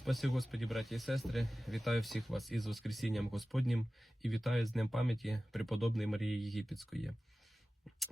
Спасі Господі, браті і сестри, вітаю всіх вас із Воскресінням Господнім і вітаю з Днем пам'яті преподобної Марії Єгипетської.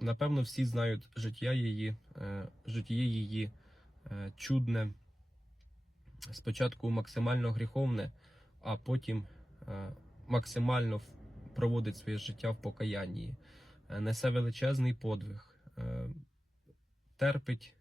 Напевно, всі знають життя її, е, життя її е, чудне, спочатку максимально гріховне, а потім е, максимально проводить своє життя в покаянні, несе величезний подвиг, терпить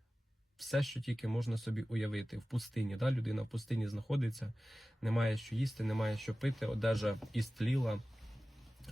все, що тільки можна собі уявити в пустині. Да? Людина в пустині знаходиться, немає що їсти, немає що пити, одежа істліла.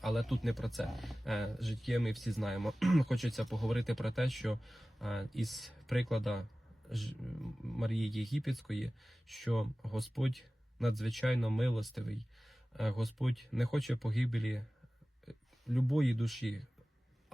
Але тут не про це. Е, Життя ми всі знаємо. Хочеться поговорити про те, що е, із приклада Марії Єгипетської, що Господь надзвичайно милостивий, Е, Господь не хоче погибелі любої душі,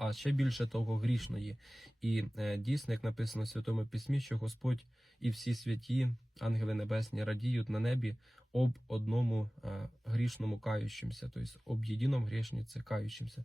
а ще більше того грішної. І е, дійсно, як написано в Святому Письмі, що Господь і всі святі, ангели небесні, радіють на небі об одному е, грішному каючимся, тобто об єдиному грішниці каючимся.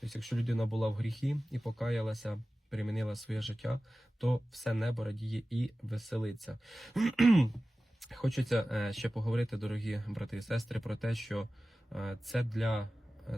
Тобто, якщо людина була в гріхі і покаялася, перемінила своє життя, то все небо радіє і веселиться. Хочеться е, ще поговорити, дорогі брати і сестри, про те, що це для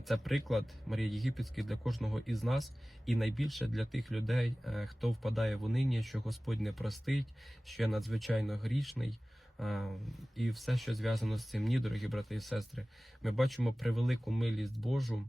це приклад Марії Єгипетської для кожного із нас, і найбільше для тих людей, е, хто впадає в унині, що Господь не простить, що є надзвичайно грішний. е, І все, що зв'язано з цим, ні, дорогі брати і сестри, ми бачимо превелику милість Божу,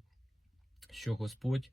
що Господь,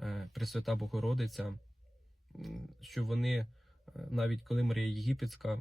е, Пресвята Богородиця, що вони, навіть коли Марія Єгипетська е,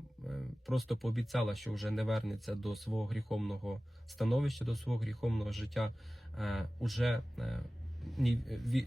просто пообіцяла, що вже не вернеться до свого гріховного становища, до свого гріховного життя, е, уже е,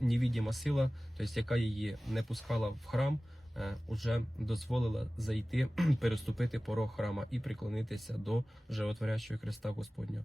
невідима сила, тобто яка її не пускала в храм, е, уже дозволила зайти, переступити порог храма і приклонитися до животворящого Христа Господнього.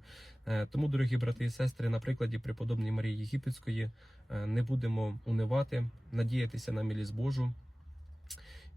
Тому, дорогі брати і сестри, на прикладі преподобної Марії Єгипетської не будемо унивати, надіятися на милість Божу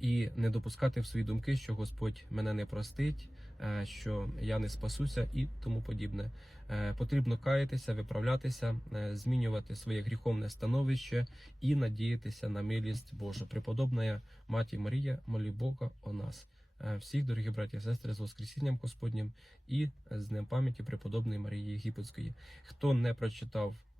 і не допускати в свої думки, що Господь мене не простить, е, що я не спасуся і тому подібне. Е, Потрібно каятися, виправлятися, е, змінювати своє гріховне становище і надіятися на милість Божу. Преподобна Маті Марія, молі Бога о нас. Е, Всіх, дорогі браті і сестри, з Воскресінням Господнім і з Днем пам'яті преподобної Марії Єгипетської. Хто не прочитав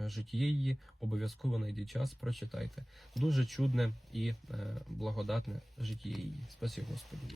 е, життя її, обов'язково знайдіть час, прочитайте. Дуже чудне і е, благодатне життя її. Спасибо Господі.